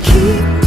Keep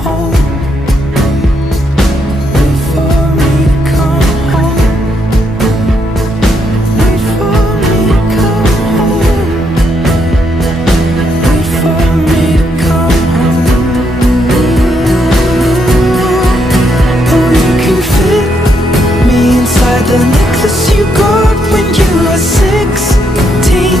were sixteen.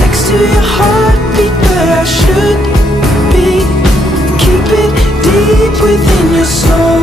Next to your heartbeat, where I should be. Keep it deep within your soul.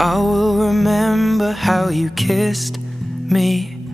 I will remember how you kissed me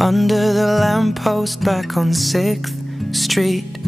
under the lamppost back on 6th Street,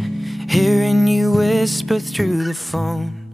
hearing you whisper through the phone.